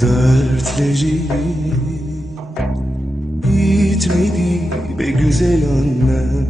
Dertleri bitmedi be güzel annem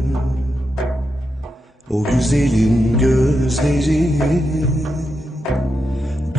O güzelim gözleri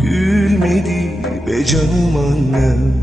Gülmedi be canım annem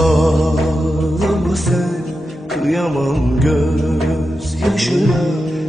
Ağlama sen Kıyamam göz yaşına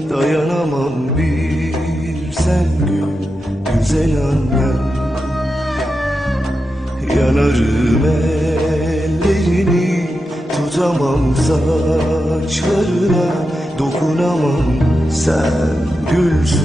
Dayanamam bir sen gül Güzel annem Yanarım ellerini Tutamam saçlarına Dokunamam sen gülsün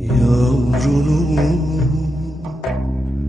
Yavrunu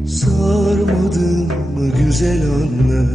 sarmadın güzel anne?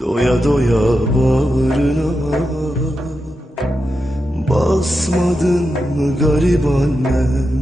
Doya doya bağrına Basmadın mı annem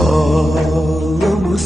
Ağlama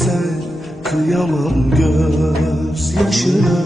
kıyamam göz yaşına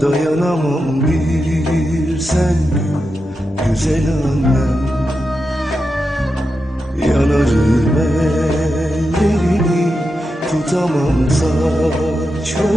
Dayanamam bir sen. gül güzel annem Yanarım ellerini Tutamam saçlarına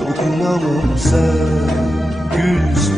Dokunamam sen. Gülsün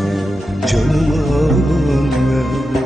canım annem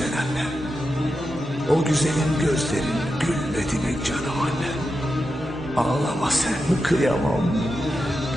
güzel anne? O güzelim gözlerin gülmedi mi canım anne? Ağlama sen kıyamam.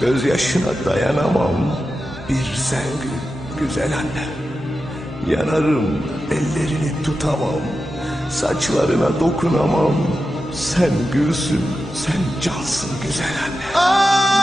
Gözyaşına dayanamam. Bir sen gül güzel anne. Yanarım ellerini tutamam. Saçlarına dokunamam. Sen gülsün, sen cansın güzel anne. Ah